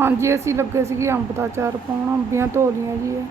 ਹਾਂਜੀ, ਅਸੀਂ ਲੱਗੇ ਸੀਗੇ ਅੰਬ ਦਾ ਚਾਰ ਪਾਉਣ, ਅੰਬੀਆਂ ਧੋ ਲਈਆਂ ਜੀ ਇਹ।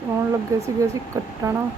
ਤੇ ਹੁਣ ਲੱਗੇ ਸੀਗੇ ਅਸੀਂ ਕੱਟਣ।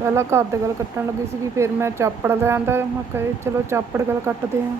ਪਹਿਲਾਂ ਘਰ ਦੇ ਗਲ ਕੱਟਣ ਲੱਗੀ ਸੀਗੀ, ਫਿਰ ਮੈਂ ਚਾਪੜ ਲੈ ਆਂਦਾ, ਮੈਂ ਕਹੇ ਚਲੋ ਚਾਪੜ ਗਲ ਕੱਟਦੇ ਆਂ।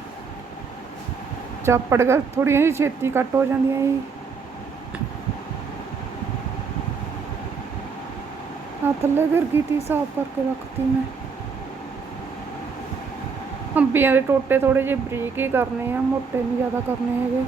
ਚਾਪੜ ਗਲ ਥੋੜੀਆਂ ਜਿਹੀ ਛੇਤੀ ਕੱਟ ਹੋ ਜਾਂਦੀਆਂ ਜੀ। ਆ ਥੱਲੇ ਗਿਰ ਗਈ ਤੀ, ਸਾਫ਼ ਕਰਕੇ ਰੱਖਤੀ ਮੈਂ। ਅੰਬੀਆਂ ਦੇ ਟੋਟੇ ਥੋੜੇ ਜਿਹੇ ਬਰੀਕ ਹੀ ਕਰਨੇ ਆ, ਮੋਟੇ ਨਹੀਂ ਜ਼ਿਆਦਾ ਕਰਨੇ ਹੈਗੇ।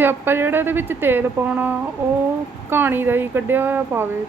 ਤੇ ਆਪਾਂ ਜਿਹੜਾ ਇਹਦੇ ਵਿੱਚ ਤੇਲ ਪਾਉਣਾ, ਉਹ ਕਹਾਣੀ ਦਾ ਹੀ ਕੱਢਿਆ ਹੋਇਆ ਪਾਵੇ।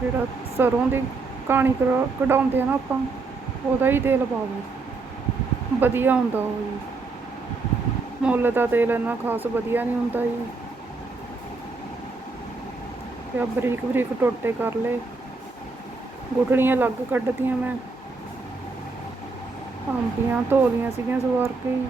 ਜਿਹੜਾ ਸਰੋਂ ਦੀ ਕਹਾਣੀ ਕਰਾ- ਕਢਾਉਂਦੇ ਆ ਨਾ ਆਪਾਂ, ਉਹਦਾ ਹੀ ਤੇਲ ਪਾਵੇ। ਵਧੀਆ ਹੁੰਦਾ ਉਹ ਜੀ ਮੁੱਲ ਦਾ ਤੇਲ ਇੰਨਾ ਖਾਸ ਵਧੀਆ ਨਹੀਂ ਹੁੰਦਾ ਜੀ। ਤੇ ਬਰੀਕ ਬਰੀਕ ਟੋਟੇ ਕਰ ਲਏ। ਗੁਠਲੀਆਂ ਅਲੱਗ ਕੱਢਤੀਆਂ ਮੈਂ। ਆਂਬੀਆਂ ਧੋ ਲਈਆਂ ਸੀਗੀਆਂ ਸਵਾਰ ਕੇ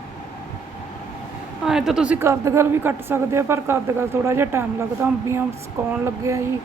ਐਂ ਤਾਂ ਤੁਸੀਂ ਕਰਦਗਲ ਵੀ ਕੱਟ ਸਕਦੇ ਆ ਪਰ ਕਰਦਗਲ ਥੋੜਾ ਜਿਹਾ ਟਾਈਮ ਲੱਗਦਾ ਅੰਬੀਆਂ ਸੁਕਾਉਣ ਲੱਗਿਆ ਜੀ।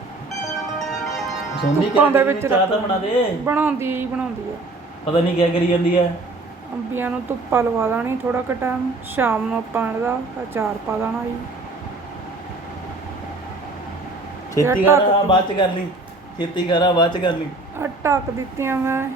ਸੋਨੀ ਧੁੱਪਾਂ ਦੇ ਵਿੱਚ ਚਾਹ ਤਾਂ ਬਣਾ ਦੇ? ਬਣਾਉਂਦੀ ਹੀ ਬਣਾਉਂਦੀ ਆ। ਪਤਾ ਨਹੀਂ ਕਿਆ ਕਰੀ ਜਾਂਦੀ ਹੈ ਅੰਬੀਆਂ ਨੂੰ ਧੁੱਪਾ ਲਵਾ ਦੇਣੀ ਥੋੜਾ ਕੁ ਟਾਈਮ ਸ਼ਾਮ ਨੂੰ ਆਪਾਂ ਇਹਦਾ ਅਚਾਰ ਪਾ ਦੇਣਾ ਜੀ। ਛੇਤੀ ਕਰ ਆ ਬਾਅਦ ਚ ਕਰ ਲਈ। ਛੇਤੀ ਕਰ ਆ ਬਾਅਦ ਚ ਕਰ ਲਈ। ਆ ਢੱਕ ਦਿੱਤੀਆਂ ਮੈਂ।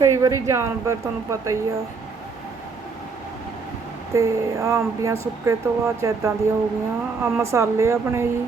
ਕਈ ਵਾਰੀ ਜਾਨਵਰ ਤੁਹਾਨੂੰ ਪਤਾ ਹੀ ਆ। ਅਤੇ ਆ ਅੰਬੀਆਂ ਸੁੱਕੇ ਤੋਂ ਬਾਅਦ 'ਚ ਇੱਦਾਂ ਦੀਆਂ ਹੋ ਗਈਆਂ। ਆ ਮਸਾਲੇ ਆਪਣੇ ਜੀ,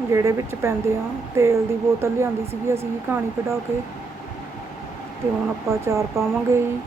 ਜਿਹੜੇ ਵਿੱਚ ਪੈਂਦੇ ਆ। ਤੇਲ ਦੀ ਬੋਤਲ ਲਿਆਂਦੀ ਸੀਗੀ ਅਸੀਂ ਕਹਾਣੀ ਕਢਾ ਕੇ। ਅਤੇ ਹੁਣ ਆਪਾਂ ਚਾਰ ਪਾਵਾਂਗੇ ਜੀ।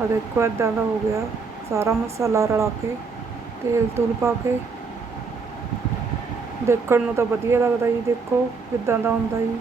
ਆ ਦੇਖੋ ਇਦਾਂ ਦਾ ਹੋ ਗਿਆ ਸਾਰਾ ਮਸਾਲਾ ਰਲਾ ਕੇ, ਤੇਲ ਤੂਲ ਪਾ ਕੇ। ਦੇਖਣ ਨੂੰ ਤਾਂ ਵਧੀਆ ਲੱਗਦਾ ਜੀ, ਦੇਖੋ ਕਿੱਦਾਂ ਦਾ ਹੁੰਦਾ ਜੀ।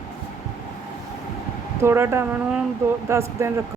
ਥੋੜਾ ਟਾਈਮ ਨੂੰ ਦੋ 10 ਦਿਨ ਰੱਖ